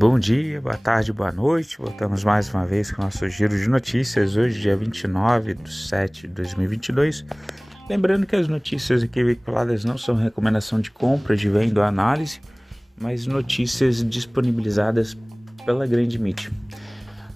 Bom dia, boa tarde, boa noite. Voltamos mais uma vez com o nosso giro de notícias. Hoje, dia 29 de 7 de 2022. Lembrando que as notícias aqui veiculadas não são recomendação de compra, de venda ou análise, mas notícias disponibilizadas pela grande mídia.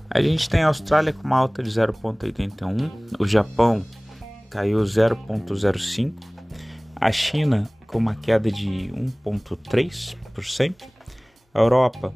A gente tem a Austrália com uma alta de 0,81, o Japão caiu 0,05, a China com uma queda de 1,3%, a Europa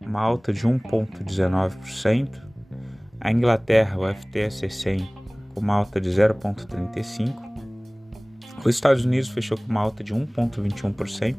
uma alta de 1,19%, a Inglaterra, o FTSE 100, com uma alta de 0,35%, os Estados Unidos fechou com uma alta de 1,21%,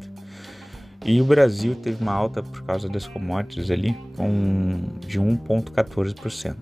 e o Brasil teve uma alta por causa das commodities ali, com, de 1,14%.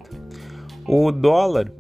O dólar,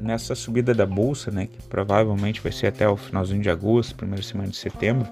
nessa subida da bolsa, né, que provavelmente vai ser até o finalzinho de agosto, primeira semana de setembro,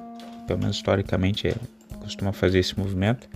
pelo menos historicamente é, costuma fazer esse movimento,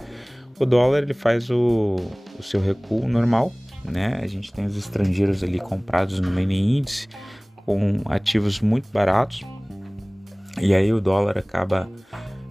o dólar ele faz o, o seu recuo normal, né? A gente tem os estrangeiros ali comprados no main índice com ativos muito baratos e aí o dólar acaba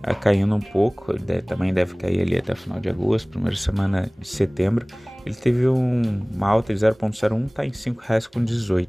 uh, caindo um pouco, ele deve, também deve cair ali até final de agosto, primeira semana de setembro. Ele teve um, uma alta de 0,01, está em R$ 5,18,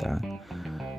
tá?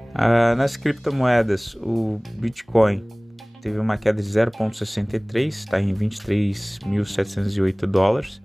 Uh, nas criptomoedas, o Bitcoin teve uma queda de 0,63, está em 23.708 dólares.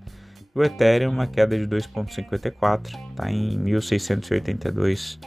O Ethereum uma queda de 2,54, está em 1.682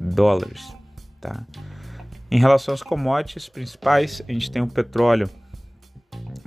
dólares. Tá? Em relação às commodities principais, a gente tem o petróleo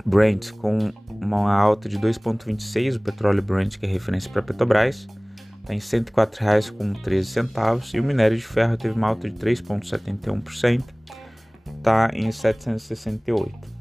Brent com uma alta de 2,26, o petróleo Brent que é referência para Petrobras, está em R$ 104,13 e o minério de ferro teve uma alta de 3,71% está em 768.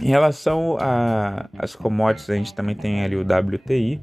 Em relação às commodities, a gente também tem ali o WTI,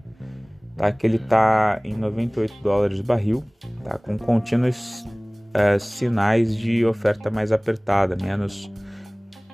tá? que ele está em 98 dólares barril, tá? com contínuos uh, sinais de oferta mais apertada, menos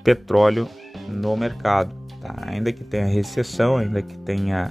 petróleo no mercado. Tá? Ainda que tenha recessão, ainda que tenha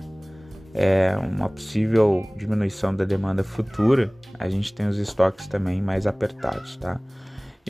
é, uma possível diminuição da demanda futura, a gente tem os estoques também mais apertados. Tá?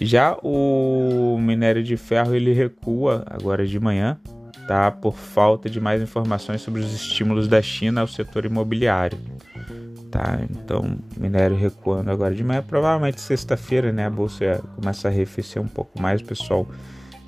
Já o minério de ferro ele recua agora de manhã, tá? Por falta de mais informações sobre os estímulos da China ao setor imobiliário, tá? Então, minério recuando agora de manhã, provavelmente sexta-feira, né? A bolsa começa a arrefecer um pouco mais, pessoal.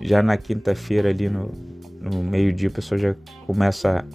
Já na quinta-feira ali no, no meio-dia, o pessoal já começa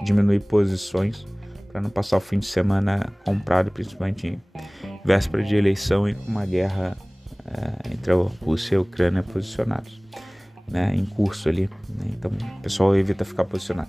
a diminuir posições para não passar o fim de semana comprado, principalmente em véspera de eleição e com uma guerra entre a Rússia e a Ucrânia posicionados, né, em curso ali. Né, então o pessoal evita ficar posicionado.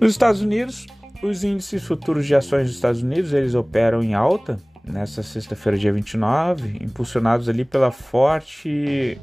Nos Estados Unidos, os índices futuros de ações dos Estados Unidos eles operam em alta nessa sexta-feira, dia 29, impulsionados ali pela forte.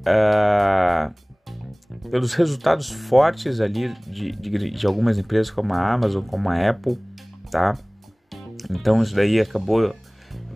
Uh, pelos resultados fortes ali de, de, de, algumas empresas como a Amazon, como a Apple, tá? Então isso daí acabou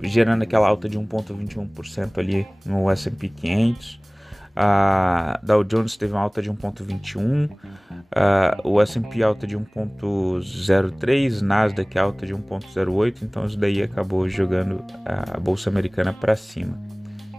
gerando aquela alta de 1,21% ali no S&P 500. A Dow Jones teve uma alta de 1,21, o S&P alta de 1,03, Nasdaq alta de 1,08, então isso daí acabou jogando a bolsa americana para cima,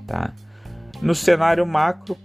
tá? No cenário macro,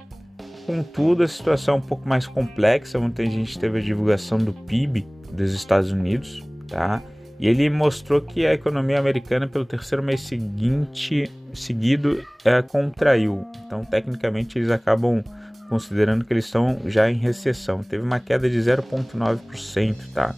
contudo, a situação é um pouco mais complexa. Ontem a gente teve a divulgação do PIB dos Estados Unidos, tá? E ele mostrou que a economia americana, pelo terceiro mês seguinte, seguido, é, contraiu. Então, tecnicamente, eles acabam considerando que eles estão já em recessão. Teve uma queda de 0,9% tá?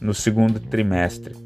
no segundo trimestre.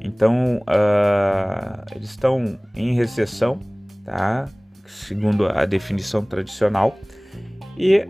Então, uh, eles estão em recessão, tá? segundo a definição tradicional. E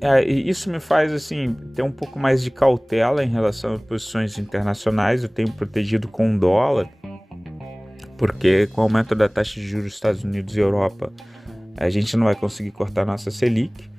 é, isso me faz assim ter um pouco mais de cautela em relação a posições internacionais. Eu tenho protegido com o dólar, porque com o aumento da taxa de juros dos Estados Unidos e Europa, a gente não vai conseguir cortar nossa Selic,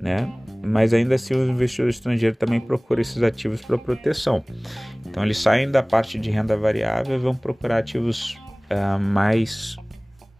né? Mas ainda assim os investidores estrangeiros também procuram esses ativos para proteção. Então eles saem da parte de renda variável e vão procurar ativos uh, mais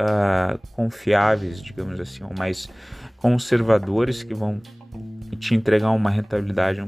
uh, confiáveis, digamos assim, ou mais conservadores que vão te entregar uma rentabilidade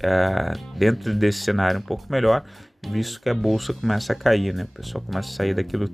é, dentro desse cenário um pouco melhor, visto que a bolsa começa a cair, né? O pessoal começa a sair daquilo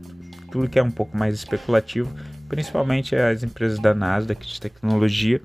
tudo que é um pouco mais especulativo, principalmente as empresas da Nasdaq de tecnologia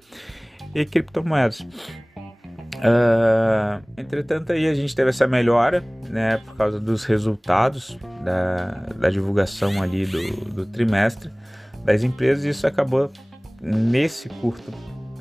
e criptomoedas. Uh, entretanto, aí a gente teve essa melhora, né, por causa dos resultados da, da divulgação ali do, do trimestre das empresas, e isso acabou nesse curto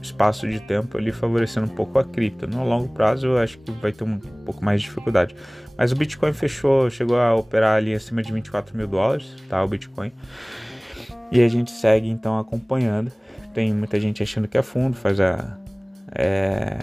espaço de tempo ali favorecendo um pouco a cripto. No longo prazo, eu acho que vai ter um pouco mais de dificuldade. Mas o Bitcoin fechou, chegou a operar ali acima de 24 mil dólares, tá? O Bitcoin. E a gente segue então acompanhando. Tem muita gente achando que é fundo, faz a é,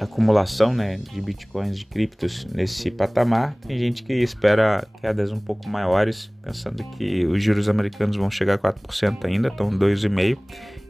acumulação né, de bitcoins, de criptos nesse patamar. Tem gente que espera quedas um pouco maiores, pensando que os juros americanos vão chegar a 4% ainda, estão 2,5%,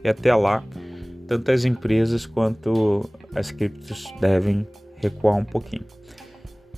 e até lá, tanto as empresas quanto as criptos devem recuar um pouquinho.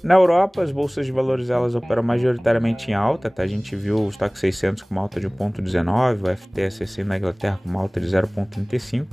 Na Europa, as bolsas de valores elas operam majoritariamente em alta, tá? A gente viu o Stock 600 com uma alta de 1.19, o FTSE na Inglaterra com uma alta de 0.35,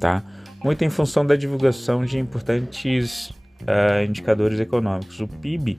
tá? Muito em função da divulgação de importantes uh, indicadores econômicos. O PIB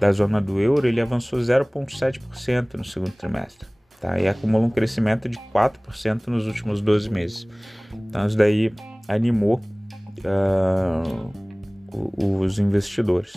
da zona do euro ele avançou 0.7% no segundo trimestre, tá? E acumula um crescimento de 4% nos últimos 12 meses. Então isso daí animou uh, os investidores.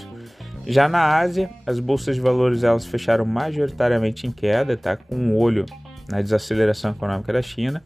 Já na Ásia, as bolsas de valores elas fecharam majoritariamente em queda, tá? com um olho na desaceleração econômica da China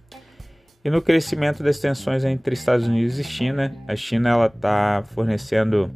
e no crescimento das tensões entre Estados Unidos e China. A China ela está fornecendo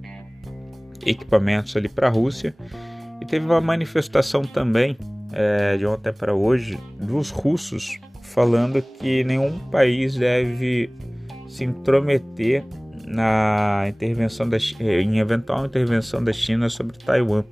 equipamentos ali para a Rússia e teve uma manifestação também é, de ontem para hoje dos russos falando que nenhum país deve se intrometer na intervenção da, eh, em eventual intervenção da China sobre Taiwan.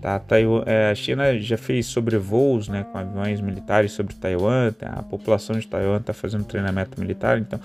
Tá, Taiwan, é, a China já fez sobrevoos né, com aviões militares sobre Taiwan, a população de Taiwan está fazendo treinamento militar, então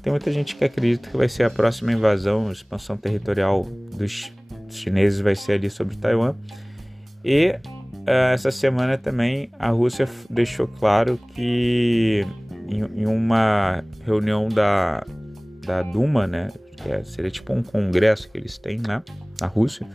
tem muita gente que acredita que vai ser a próxima invasão, expansão territorial dos chineses vai ser ali sobre Taiwan. E essa semana também a Rússia deixou claro que em, uma reunião da da Duma, né? Que é, seria tipo um congresso que eles têm lá na Rússia,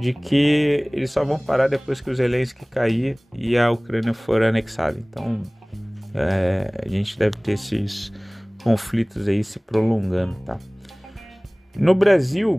de que eles só vão parar depois que os Zelensky cair e a Ucrânia for anexada. Então é, a gente deve ter esses conflitos aí se prolongando, tá? No Brasil,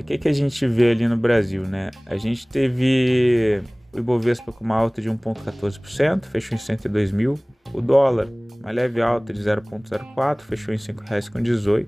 o que, que a gente vê ali no Brasil, né? A gente teve o Ibovespa com uma alta de 1,14%, fechou em 102 mil. O dólar uma leve alta de 0,04, fechou em R$ 5,18.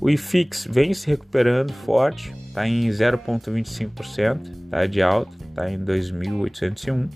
O IFIX vem se recuperando forte, está em 0,25% tá, de alta, está em 2.801.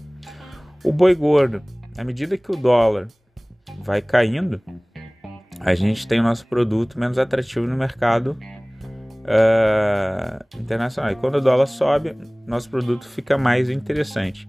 O boi gordo, à medida que o dólar vai caindo, a gente tem o nosso produto menos atrativo no mercado uh, internacional. E quando o dólar sobe, nosso produto fica mais interessante.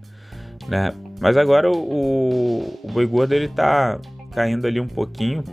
Né? Mas agora o, o boi gordo ele tá caindo ali um pouquinho,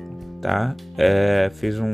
tá? É, fez um,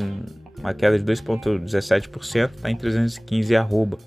uma queda de 2,17%, tá em 315 arroba,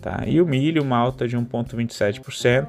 tá? E o milho uma alta de 1,27%,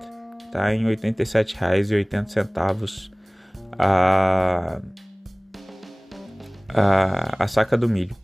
tá em R$ 87,80 a, a, a saca do milho,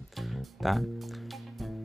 tá?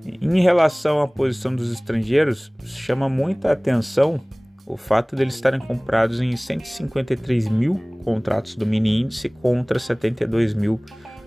Em relação à posição dos estrangeiros, chama muita atenção o fato deles estarem comprados em 153 mil contratos do mini índice contra 72 mil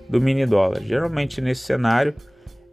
do mini dólar. Geralmente nesse cenário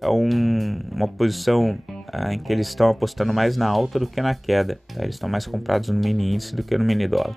é um, uma posição ah, em que eles estão apostando mais na alta do que na queda. Tá? Eles estão mais comprados no mini índice do que no mini dólar.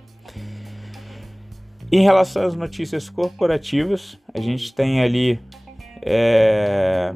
Em relação às notícias corporativas, a gente tem ali é,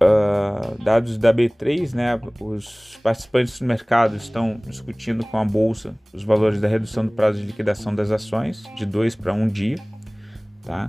uh, dados da B3, né, os participantes do mercado estão discutindo com a bolsa os valores da redução do prazo de liquidação das ações de dois para um dia, tá?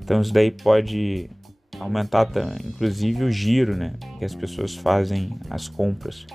Então isso daí pode aumentar, inclusive o giro, né, que as pessoas fazem as compras.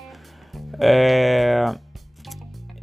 É...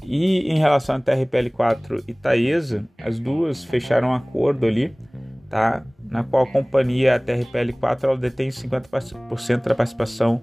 E em relação a TRPL4 e Taesa, as duas fecharam um acordo ali, tá? Na qual a companhia a TRPL4 ela detém 50% da participação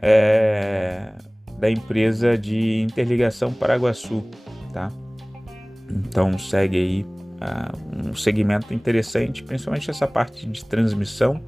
é, da empresa de interligação Paraguaçu, tá? Então segue aí uh, um segmento interessante, principalmente essa parte de transmissão.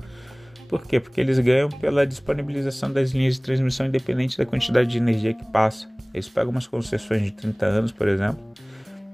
Por quê? Porque eles ganham pela disponibilização das linhas de transmissão independente da quantidade de energia que passa. Eles pegam umas concessões de 30 anos, por exemplo,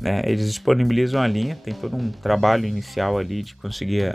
Né? Eles disponibilizam a linha, tem todo um trabalho inicial ali de conseguir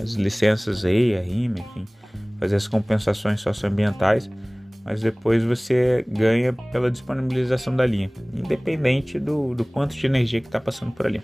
as licenças EIA, RIMA, enfim, fazer as compensações socioambientais, mas depois você ganha pela disponibilização da linha, independente do, do quanto de energia que está passando por ali.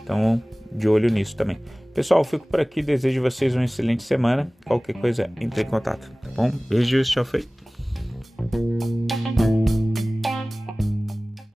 Então, de olho nisso também. Pessoal, fico por aqui. Desejo vocês uma excelente semana. Qualquer coisa, entre em contato, tá bom? Beijos, tchau, foi.